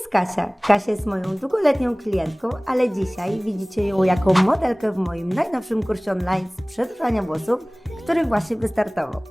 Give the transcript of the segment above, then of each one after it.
jest Kasia. Kasia jest moją długoletnią klientką, ale dzisiaj widzicie ją jako modelkę w moim najnowszym kursie online z przetrwania włosów, który właśnie wystartował.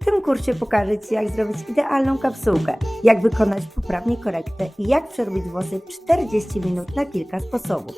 W tym kursie pokażę Ci, jak zrobić idealną kapsułkę, jak wykonać poprawnie korektę i jak przerobić włosy w 40 minut na kilka sposobów.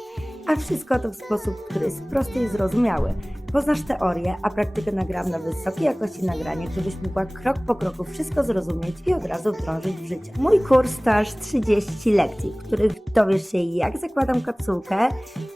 A wszystko to w sposób, który jest prosty i zrozumiały. Poznasz teorię, a praktykę nagram na wysokiej jakości nagranie, żebyś mogła krok po kroku wszystko zrozumieć i od razu wdrożyć w życie. Mój kurs to aż 30 lekcji, w których dowiesz się jak zakładam kapsułkę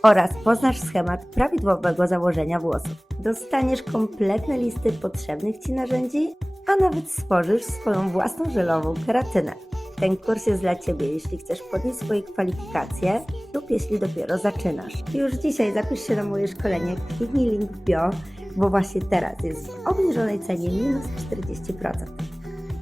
oraz poznasz schemat prawidłowego założenia włosów. Dostaniesz kompletne listy potrzebnych Ci narzędzi, a nawet stworzysz swoją własną żelową keratynę. Ten kurs jest dla Ciebie, jeśli chcesz podnieść swoje kwalifikacje lub jeśli dopiero zaczynasz. Już dzisiaj zapisz się na moje szkolenie, kliknij link bio, bo właśnie teraz jest w obniżonej cenie minus 40%.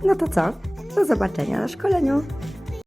No to co? Do zobaczenia na szkoleniu.